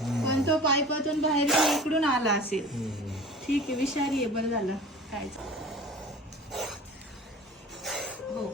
पण तो पाईपातून बाहेर इकडून आला असेल. ठीक आहे विषारी आहे बरं झालं. काय? हो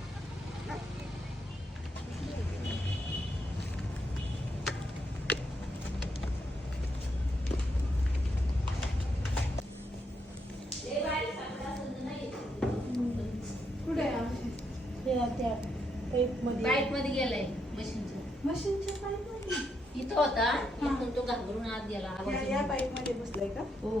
कुठे बाईकमध्ये. गेलाय मशीनच्या मशीनच्या पाईप इथं होता. इथून तो घाबरून आत गेला. आवाज या येऊन. पाईपमध्ये बसलाय का? हो.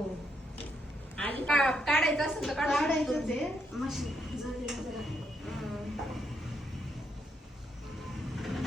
का काढायचं असेल तर काढू काढायचं शकतो. ते मशीन जळलेलं जरा.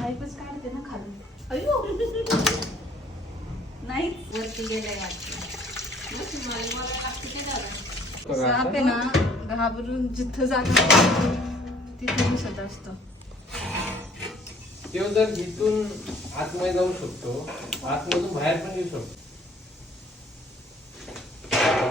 पाईपच काढते ना खाली. अयो. नाही. वरती गेलाय वाटतं. मशीन वाले मला टाकते काय दादा. साप आहे ना घाबरून जिथं जागा तिथे दिसत असतो. तो जर इथून आतमध्ये जाऊ शकतो आतमधून बाहेर पण येऊ शकतो.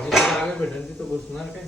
जिथे जागा भेटेल तिथं बसणार काय?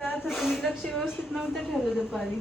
आता तुम्ही लक्ष व्यवस्थित नव्हतं ठेवलं दुपारी.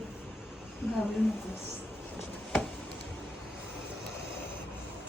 घाबरू नकोस.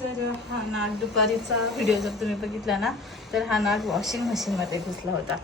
तर हा नाग दुपारीचा व्हिडिओ जर तुम्ही बघितला ना तर हा नाग वॉशिंग मशीनमध्ये घुसला होता.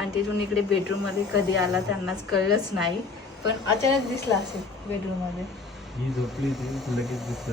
आणि तिथून इकडे बेडरूममध्ये कधी आला त्यांनाच कळलंच नाही. पण अचानक दिसला असेल बेडरूममध्ये ही झोपली ती लगेच दिसत.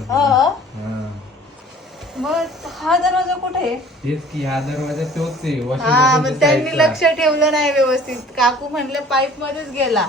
मग हा दरवाजा कुठे आहे? तेच की हा दरवाजा तोच आहे हा मग त्यांनी. लक्ष ठेवलं नाही व्यवस्थित. काकू म्हणले पाईप मध्येच गेला.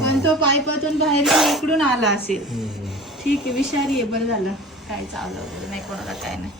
पण तो पाईपातून बाहेर येऊन इकडून आला असेल. ठीक आहे विषारी आहे बरं झालं. काय चावलं वगैरे नाही कोणाला काय नाही.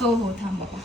हो हो थांब बाबा.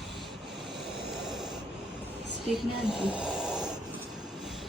स्टिक नाही आणखी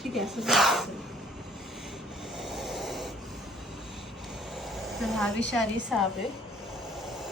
ठीक आहे असं तर हा विषारी साप आहे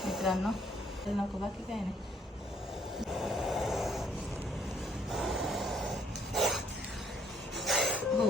मित्रांनो. तर नको बाकी काय नाही. हो.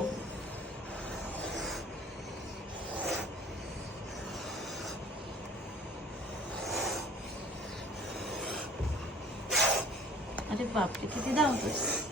अरे बापरे किती धावतोस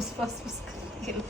करत गेला.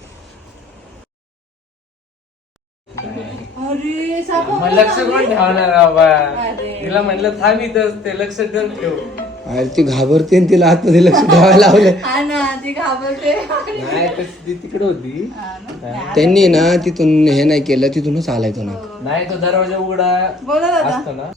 अरे साप मग लक्ष कोण ठेवणार बाबा. तिला म्हणलं थांब इथंच ते लक्ष ठेवून ठेव. अरे ती घाबरते आणि तिला आतमध्ये लक्ष ठेवायला लावलं हा ना ती घाबरते. नाही तशी ती तिकडे होती. हा त्यांनी ना तिथून हे नाही केलं तिथूनच आलाय तो ना. नाही तो दरवाजा उघडा बोला दादा. असतो ना.